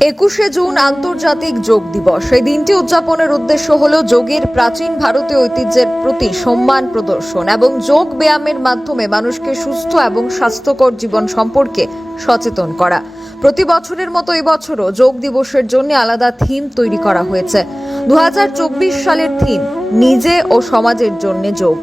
একুশে জুন আন্তর্জাতিক যোগ দিবস। এই দিনটি উদযাপনের উদ্দেশ্য হল যোগের প্রাচীন ভারতীয় ঐতিহ্যের প্রতি সম্মান প্রদর্শন এবং যোগ ব্যায়ামের মাধ্যমে মানুষকে সুস্থ এবং স্বাস্থ্যকর জীবন সম্পর্কে সচেতন করা। প্রতি বছরের মতো এবছরও যোগ দিবসের জন্য আলাদা থিম তৈরি করা হয়েছে। দু হাজার চব্বিশ সালের থিম, নিজে ও সমাজের জন্য যোগ।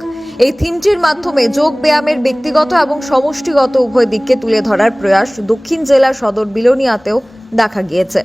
এই থিমটির মাধ্যমে যোগ ব্যায়ামের ব্যক্তিগত এবং সমষ্টিগত উভয় দিককে তুলে ধরার প্রয়াস দক্ষিণ জেলা সদর বিলোনিয়াতেও দেখা গিয়েছে।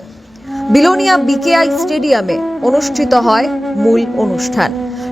বিলোনিয়া বিকেআই স্টেডিয়ামে অনুষ্ঠিত হয় মূল অনুষ্ঠান।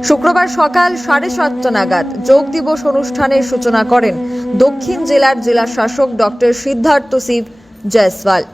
শুক্রবার সকাল সাড়ে সাতটা নাগাদ যোগ দিবস অনুষ্ঠানের সূচনা করেন দক্ষিণ জেলার জেলা শাসক ডক্টর সিদ্ধার্থ শিব জয়সওয়াল।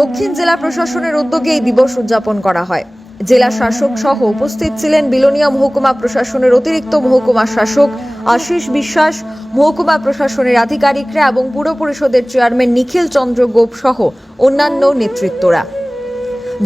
দক্ষিণ জেলা প্রশাসনের উদ্যোগে এই দিবস উদযাপন করা হয়। জেলা শাসক সহ উপস্থিত ছিলেন বিলোনিয়া মহকুমা প্রশাসনের অতিরিক্ত মহকুমা শাসক আশিস বিশ্বাস, মহকুমা প্রশাসনের আধিকারিকরা এবং পুর পরিষদের চেয়ারম্যান নিখিল চন্দ্র গোপ সহ অন্যান্য নেতৃত্বরা।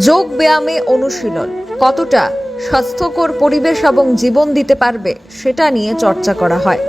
যোগ ব্যায়ামে অনুশীলন, কতটা স্বাস্থ্যকর পরিবেশ এবং জীবন দিতে পারবে সেটা নিয়ে চর্চা করা হয়।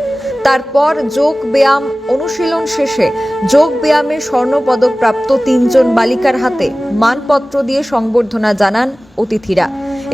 তারপর যোগ ব্যায়াম অনুশীলন শেষে যোগ ব্যায়ামে স্বর্ণপদক প্রাপ্ত তিনজন বালিকার হাতে মানপত্র দিয়ে সংবর্ধনা জানান অতিথিরা।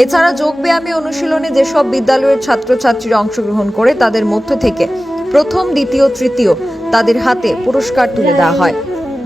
এছাড়া যোগ ব্যায়ামে অনুশীলনে যেসব বিদ্যালয়ের ছাত্রছাত্রীরা অংশগ্রহণ করে, তাদের মধ্য থেকে প্রথম, দ্বিতীয়, তৃতীয় তাদের হাতে পুরস্কার তুলে দেওয়া হয়।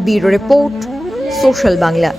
Bureau report, social Bangla.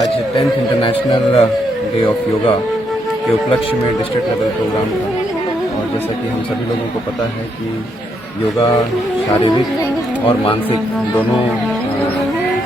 আজ tenth international day of yoga के उपलक्ष्य में डिस्ट्रिक्ट लेवल प्रोग्राम था। और जैसा कि हम सभी लोगों को पता है कि योगा, शारीरिक और मानसिक दोनों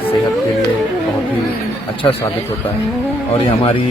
सेहत के लिए बहुत ही अच्छा साबित होता है। और ये हमारी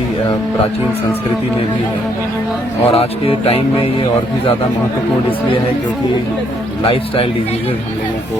प्राचीन संस्कृति में भी है। और आज के टाइम में ये और भी ज़्यादा महत्वपूर्ण इसलिए है क्योंकि लाइफ स्टाइल डिज़ीज़ हम लोगों को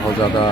बहुत ज़्यादा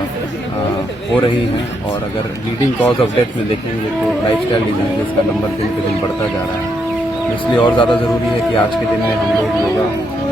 हो रही हैं और अगर लीडिंग कॉज ऑफ़ डेथ में देखेंगे तो लाइफ स्टाइल डिज़ीज़ का नंबर दिन पे दिन बढ़ता जा रहा है। इसलिए और ज़्यादा ज़रूरी है कि आज के दिन में हम लोग योगा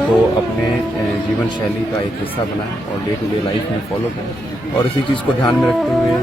को अपने जीवन शैली का एक हिस्सा बनाएँ और डे टू डे लाइफ में फॉलो करें। और इसी चीज़ को ध्यान में रखते हुए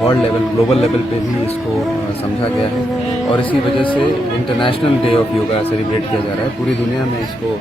वर्ल्ड लेवल ग्लोबल लेवल पे भी इसको समझा गया है। और इसी वजह से international day of yoga celebrate किया जा रहा है। पूरी दुनिया में इसको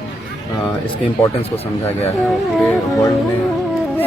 इसके इम्पोर्टेंस को समझा गया है और पूरे वर्ल्ड में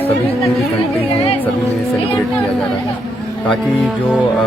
सभी जितनी भी कंट्रीज़ हैं सभी में सेलिब्रेट किया जा रहा है। ताकि जो अ,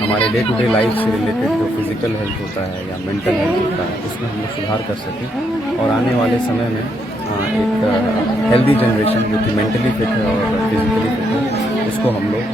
हमारे डे टू डे लाइफ से रिलेटेड जो फ़िज़िकल हेल्थ होता है या मेंटल हेल्थ होता है उसमें हम लोग सुधार कर सकें और आने वाले समय में अ, एक हेल्दी जनरेशन जो कि मेंटली फिट है और फिजिकली फिट है उसको हम लोग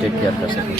टेक केयर कर सकें।